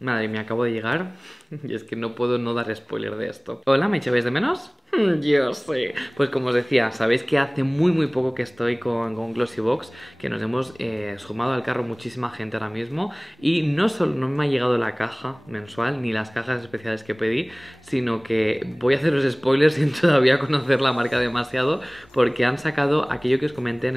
Madre mía, acabo de llegar y es que no puedo no dar spoiler de esto. Hola, ¿me echáis de menos? Yo sé. Pues como os decía, sabéis que hace muy muy poco que estoy con, con Glossybox, que nos hemos eh, sumado al carro muchísima gente ahora mismo y no solo no me ha llegado la caja mensual ni las cajas especiales que pedí, sino que voy a haceros spoilers sin todavía conocer la marca demasiado porque han sacado aquello que os comenté en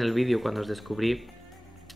el vídeo cuando os descubrí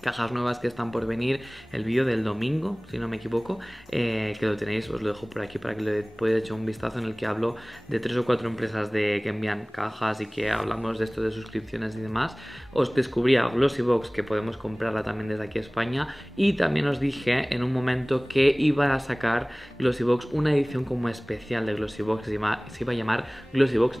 cajas nuevas que están por venir, el vídeo del domingo, si no me equivoco, eh, que lo tenéis, os lo dejo por aquí para que le podáis echar un vistazo en el que hablo de tres o cuatro empresas de, que envían cajas y que hablamos de esto de suscripciones y demás. Os descubrí a Glossybox que podemos comprarla también desde aquí a España y también os dije en un momento que iba a sacar Glossybox una edición como especial de Glossybox, se, se iba a llamar Glossybox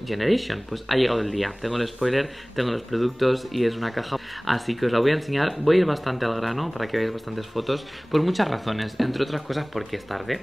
Generation. Pues ha llegado el día, tengo el spoiler, tengo los productos y es una caja, así que os la voy a enseñar. Voy a ir bastante al grano para que veáis bastantes fotos por muchas razones, entre otras cosas porque es tarde.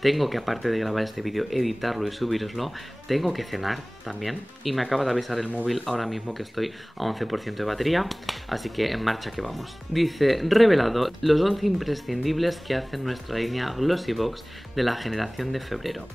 Tengo que, aparte de grabar este vídeo, editarlo y subiroslo. Tengo que cenar también. Y me acaba de avisar el móvil ahora mismo que estoy a 11% de batería. Así que en marcha que vamos. Dice, revelado los 11 imprescindibles que hacen nuestra línea Glossybox de la generación de febrero.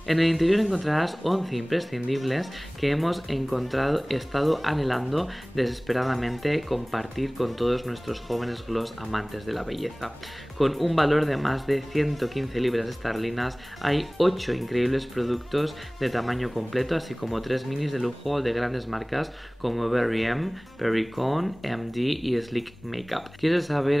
En el interior encontrarás 11 imprescindibles que hemos encontrado, estado anhelando desesperadamente compartir con todos nuestros jóvenes gloss amantes de la belleza. Con un valor de más de 115 libras esterlinas hay 8 increíbles productos de tamaño completo, así como 3 minis de lujo de grandes marcas como Berry M, MD y Slick Makeup. ¿Quieres saber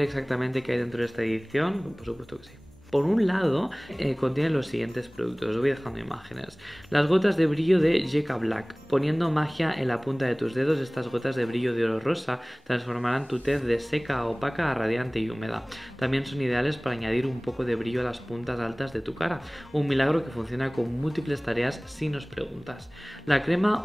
exactamente qué hay dentro de esta edición? Por supuesto que sí. Por un lado, eh, contiene los siguientes productos, os voy dejando imágenes. Las gotas de brillo de Jeka Black. Poniendo magia en la punta de tus dedos, estas gotas de brillo de oro rosa transformarán tu tez de seca a opaca a radiante y húmeda. También son ideales para añadir un poco de brillo a las puntas altas de tu cara. Un milagro que funciona con múltiples tareas si nos preguntas. La crema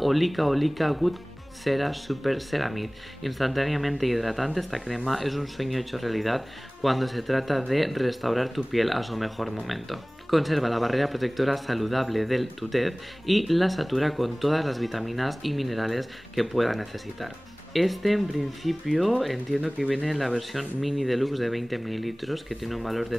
Olica Olica Good Cera Super Ceramid. Instantáneamente hidratante, esta crema es un sueño hecho realidad cuando se trata de restaurar tu piel a su mejor momento. Conserva la barrera protectora saludable de tu tez y la satura con todas las vitaminas y minerales que pueda necesitar. Este en principio entiendo que viene en la versión mini deluxe de 20 mililitros que tiene un valor de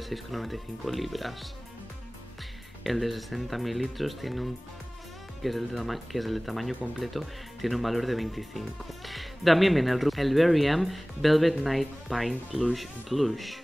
6,95 libras. El de 60 mililitros tiene un que es, el de tamaño completo, tiene un valor de 25. También viene el, el Berry M Velvet Night Pine Plush Blush.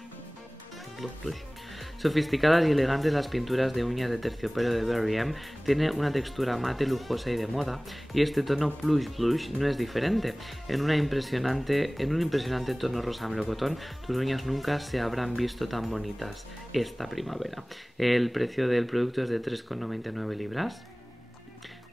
Sofisticadas y elegantes las pinturas de uñas de terciopelo de Berry M tiene una textura mate, lujosa y de moda, y este tono plush blush no es diferente. En, una impresionante, en un impresionante tono rosa melocotón, tus uñas nunca se habrán visto tan bonitas esta primavera. El precio del producto es de 3,99 libras.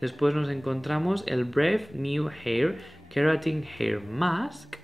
Después nos encontramos el Brave New Hair Keratin Hair Mask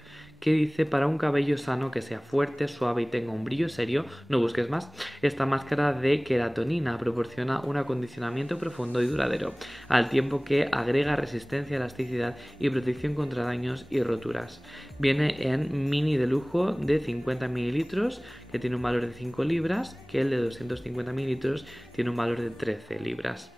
que dice para un cabello sano que sea fuerte, suave y tenga un brillo serio, no busques más. Esta máscara de queratonina proporciona un acondicionamiento profundo y duradero, al tiempo que agrega resistencia, elasticidad y protección contra daños y roturas. Viene en mini de lujo de 50 mililitros, que tiene un valor de 5 libras, que el de 250 mililitros tiene un valor de 13 libras.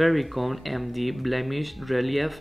Perricone MD Blemish Relief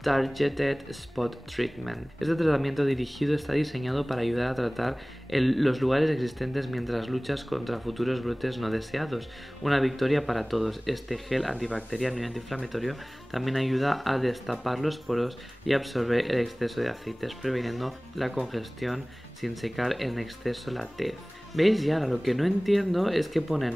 Targeted Spot Treatment. Este tratamiento dirigido está diseñado para ayudar a tratar los lugares existentes mientras luchas contra futuros brotes no deseados. Una victoria para todos. Este gel antibacteriano y antiinflamatorio también ayuda a destapar los poros y absorber el exceso de aceites, previniendo la congestión sin secar en exceso la tez. ¿Veis? Y ahora lo que no entiendo es que ponen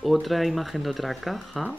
otra imagen de otra caja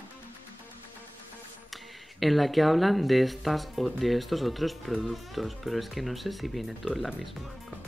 en la que hablan de, estas, de estos otros productos, pero es que no sé si viene todo en la misma caja.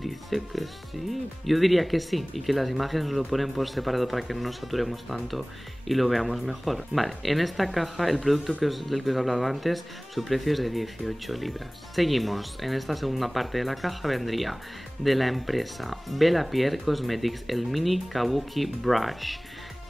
Dice que sí. Yo diría que sí, y que las imágenes lo ponen por separado para que no nos saturemos tanto y lo veamos mejor. Vale, en esta caja el producto que del que os he hablado antes, su precio es de 18 libras. Seguimos, en esta segunda parte de la caja vendría de la empresa Bella Pierre Cosmetics el Mini Kabuki Brush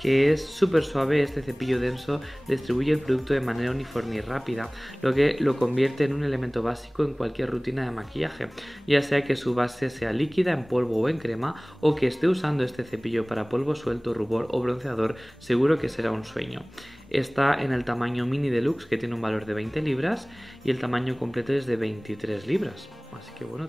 que es súper suave, este cepillo denso distribuye el producto de manera uniforme y rápida, lo que lo convierte en un elemento básico en cualquier rutina de maquillaje, ya sea que su base sea líquida, en polvo o en crema, o que esté usando este cepillo para polvo suelto, rubor o bronceador, seguro que será un sueño. Está en el tamaño mini deluxe que tiene un valor de 20 libras y el tamaño completo es de 23 libras. Así que bueno,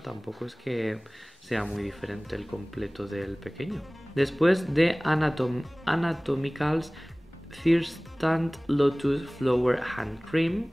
tampoco es que sea muy diferente el completo del pequeño. Después de Anatom Anatomicals Thirstant Lotus Flower Hand Cream,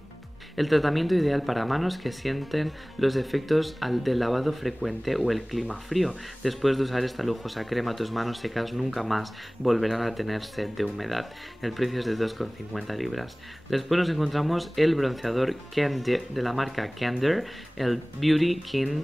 el tratamiento ideal para manos que sienten los efectos del lavado frecuente o el clima frío. Después de usar esta lujosa crema, tus manos secas nunca más volverán a tener sed de humedad. El precio es de 2,50 libras. Después nos encontramos el bronceador Candor de la marca Candor, el Beauty King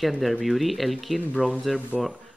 Candor Beauty, el King Bronzer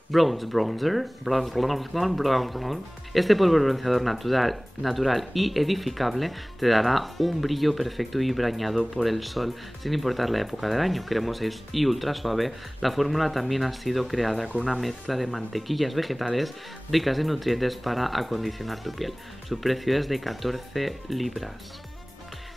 Bronze Bronzer, bronze, bronze, bronze, este polvo bronceador natural, natural y edificable te dará un brillo perfecto y bañado por el sol sin importar la época del año. Cremosa y ultra suave, la fórmula también ha sido creada con una mezcla de mantequillas vegetales ricas en nutrientes para acondicionar tu piel. Su precio es de 14 libras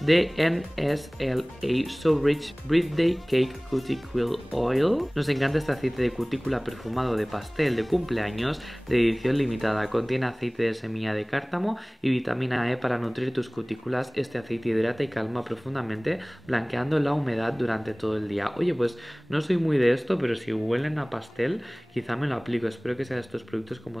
de NSLA So Rich Birthday Cake Cuticle Oil. Nos encanta este aceite de cutícula perfumado de pastel de cumpleaños de edición limitada. Contiene aceite de semilla de cártamo y vitamina E para nutrir tus cutículas. Este aceite hidrata y calma profundamente, blanqueando la humedad durante todo el día. Oye, pues no soy muy de esto, pero si huelen a pastel, quizá me lo aplico. Espero que sean estos productos como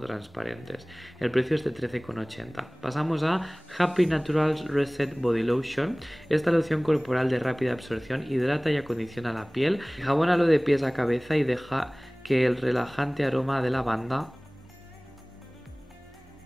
transparentes. El precio es de 13,80. Pasamos a Happy Naturals Reset Body Lotion esta loción corporal de rápida absorción hidrata y acondiciona la piel, lo de pies a cabeza y deja que el relajante aroma de lavanda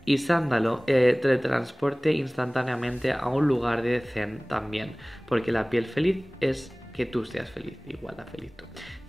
y sándalo eh, te transporte instantáneamente a un lugar de zen también, porque la piel feliz es que tú seas feliz, igual a feliz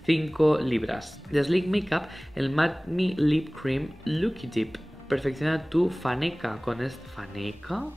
5 libras. De Sleek Makeup, el Matte Me Lip Cream Looky Dip. Perfecciona tu faneca con este... ¿Faneca?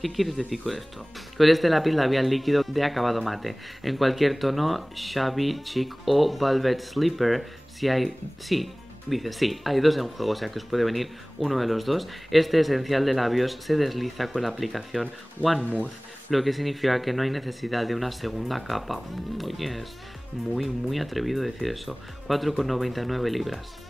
¿Qué quieres decir con esto? Con este lápiz labial líquido de acabado mate, en cualquier tono, shabby, chic o velvet slipper, si hay... Sí, dice, sí, hay dos en juego, o sea que os puede venir uno de los dos. Este esencial de labios se desliza con la aplicación One Mouth, lo que significa que no hay necesidad de una segunda capa. Oye, es muy, muy atrevido decir eso. 4,99 libras.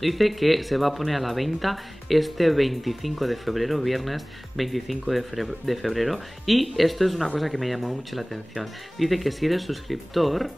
Dice que se va a poner a la venta este 25 de febrero, viernes 25 de febrero. Y esto es una cosa que me llamó mucho la atención. Dice que si eres suscriptor,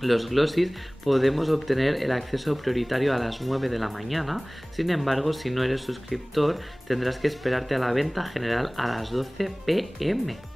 los glossis podemos obtener el acceso prioritario a las 9 de la mañana. Sin embargo, si no eres suscriptor, tendrás que esperarte a la venta general a las 12 pm.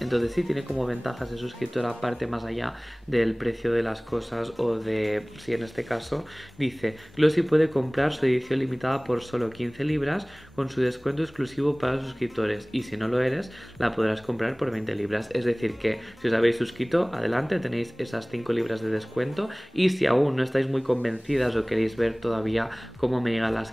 Entonces sí tiene como ventajas de suscriptor aparte más allá del precio de las cosas o de, si en este caso, dice, Glossy puede comprar su edición limitada por solo 15 libras con su descuento exclusivo para suscriptores y si no lo eres, la podrás comprar por 20 libras. Es decir que si os habéis suscrito, adelante, tenéis esas 5 libras de descuento y si aún no estáis muy convencidas o queréis ver todavía cómo me llegan las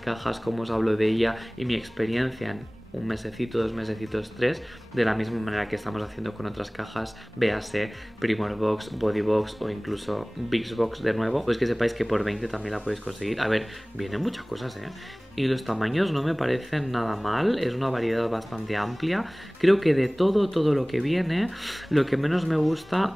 cajas, cómo os hablo de ella y mi experiencia en un mesecito, dos mesecitos, tres, de la misma manera que estamos haciendo con otras cajas, véase Primor Box, Body Box o incluso Big Box de nuevo, pues que sepáis que por 20 también la podéis conseguir. A ver, vienen muchas cosas, ¿eh? Y los tamaños no me parecen nada mal, es una variedad bastante amplia. Creo que de todo, todo lo que viene, lo que menos me gusta,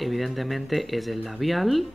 evidentemente, es el labial.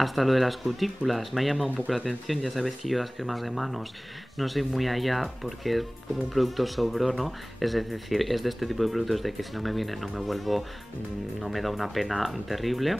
Hasta lo de las cutículas me ha llamado un poco la atención, ya sabéis que yo las cremas de manos no soy muy allá porque es como un producto sobrono, es decir, es de este tipo de productos de que si no me viene no me vuelvo, mm, no me da una pena terrible.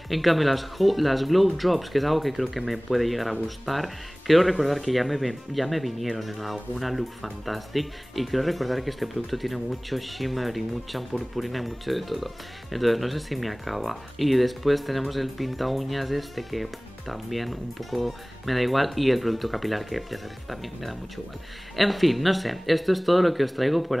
En cambio las, las Glow Drops, que es algo que creo que me puede llegar a gustar, Quiero recordar que ya me, ya me vinieron en alguna Look Fantastic y quiero recordar que este producto tiene mucho shimmer y mucha purpurina y mucho de todo. Entonces no sé si me acaba. Y después tenemos el pinta uñas este que también un poco me da igual y el producto capilar que ya sabéis que también me da mucho igual. En fin, no sé, esto es todo lo que os traigo por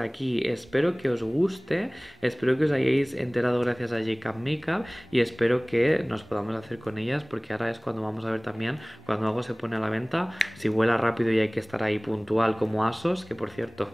aquí. Espero que os guste, espero que os hayáis enterado gracias a Jacob Makeup y espero que nos podamos hacer con ellas porque ahora es cuando vamos a ver también cuando algo se pone a la venta, si vuela rápido y hay que estar ahí puntual como Asos, que por cierto,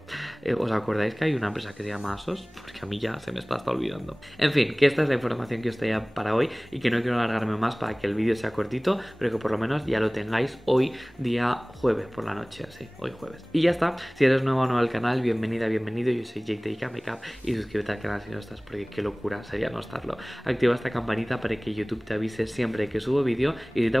eh, ¿os acordáis que hay una empresa que se llama Asos? Porque a mí ya se me está hasta olvidando. En fin, que esta es la información que os traía para hoy y que no quiero alargarme más para que el vídeo sea cortito pero que por lo menos ya lo tengáis hoy día jueves por la noche, así, hoy jueves. Y ya está, si eres nuevo o nuevo al canal, bienvenida, bienvenido, yo soy JTK Makeup y suscríbete al canal si no estás porque qué locura sería no estarlo. Activa esta campanita para que YouTube te avise siempre que subo vídeo y si te ha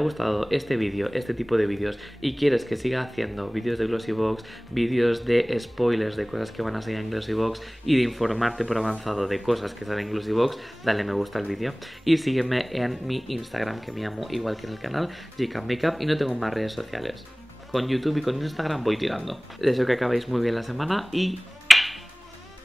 gustado este vídeo, este tipo de vídeos y quieres que siga haciendo vídeos de Glossybox, vídeos de spoilers de cosas que van a salir en Glossybox y de informarte por avanzado de cosas que salen en Glossybox, dale me gusta al vídeo y sígueme en mi Instagram que me llamo igual que en el canal, JK Makeup y no tengo más redes sociales. Con YouTube y con Instagram voy tirando. Deseo que acabéis muy bien la semana y...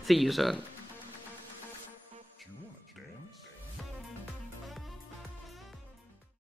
See you soon.